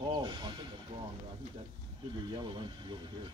Oh, I think that's wrong. I think that should be yellow end over here.